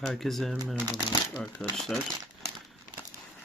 Herkese merhabalar arkadaşlar.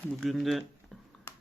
Bugün de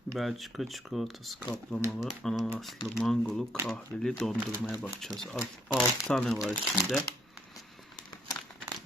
Belçika çikolatası kaplamalı, ananaslı, mangolu, kahveli dondurmaya bakacağız. 6 tane var içinde.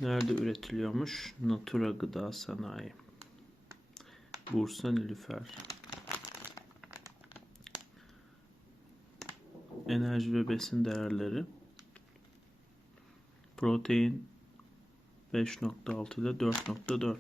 Nerede üretiliyormuş? Natura Gıda Sanayi. Bursa Nilüfer. Enerji ve besin değerleri. Protein 5.6 ile 4.4.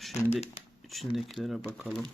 Şimdi içindekilere bakalım.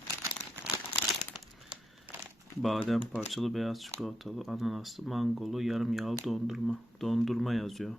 Badem parçalı beyaz çikolatalı ananaslı mangolu yarım yağlı dondurma. Dondurma yazıyor.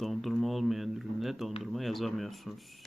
Dondurma olmayan üründe dondurma yazamıyorsunuz.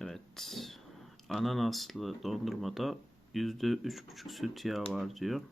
Evet. Ananaslı dondurmada %3,5 süt yağı var diyor.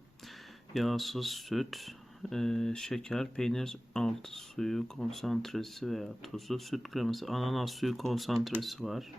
Yağsız süt, e, şeker, peynir altı suyu konsantresi veya tozu, süt kreması, ananas suyu konsantresi var.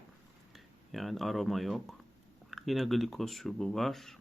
Yani aroma yok. Yine glikoz şurubu var.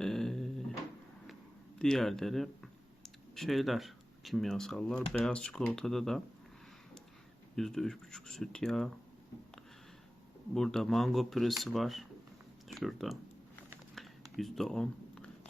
E, diğerleri şeyler, kimyasallar. Beyaz çikolatada da %3,5 süt yağı. Burada mango püresi var. Şurada. %10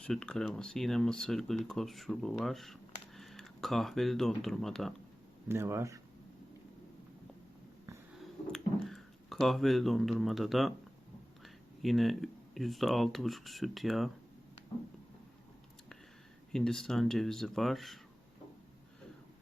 süt kreması. Yine mısır glikoz şurubu var. Kahveli dondurmada ne var? Kahveli dondurmada da yine %6,5 süt yağı. Hindistan cevizi var.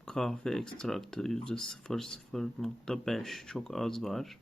Kahve ekstraktı %0,0.5 çok az var.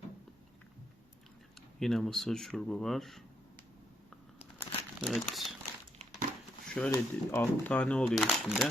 Yine mısır şurubu var. Evet. Şöyle 6 tane oluyor içinde.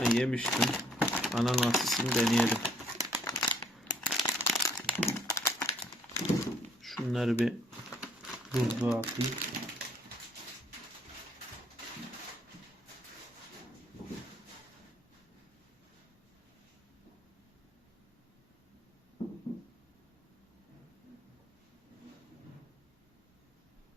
Ben yemiştim. Ananaslısını deneyelim. Şunları bir buzluğa atayım.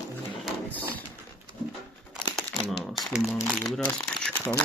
Evet. Ananaslı mangolu biraz küçük ama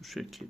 bu şekil.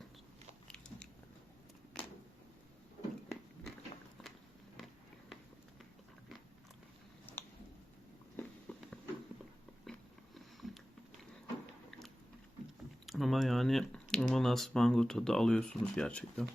Ama yani ananas mango tadı alıyorsunuz gerçekten.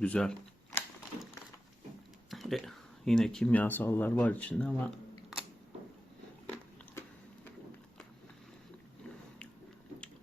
Güzel. E, yine kimyasallar var içinde ama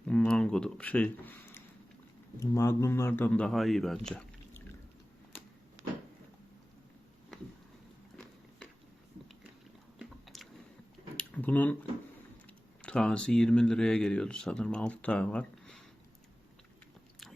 mango şey magnumlardan daha iyi bence. Bunun tanesi 20 liraya geliyordu sanırım 6 tane var.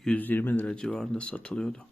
120 lira civarında satılıyordu.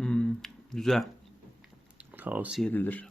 Hmm, güzel. Tavsiye edilir.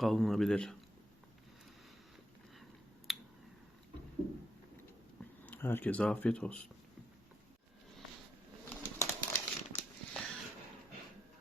Alınabilir. Herkese afiyet olsun.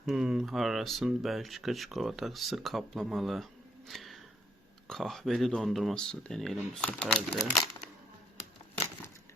Hmm, Harras'ın Belçika çikolatası kaplamalı. Kahveli dondurması deneyelim bu sefer de.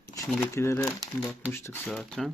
İçindekilere bakmıştık zaten.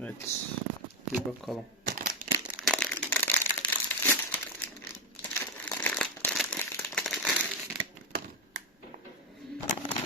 Evet. Bir bakalım.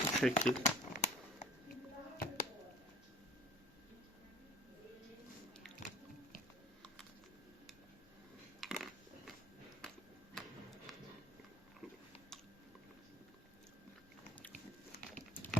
Bu şekil.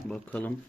Bakalım.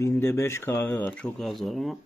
Binde 5 kahve var. Çok az var ama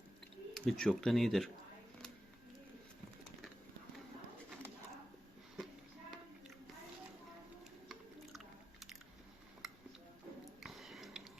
hiç yoktan iyidir.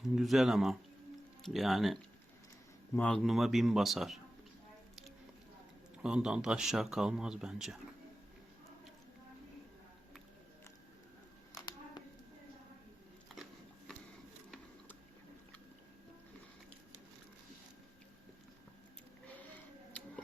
Güzel ama yani Magnum'a bin basar. Ondan da aşağı kalmaz bence.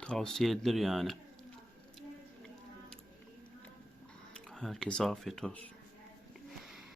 Tavsiye edilir yani. Herkese afiyet olsun.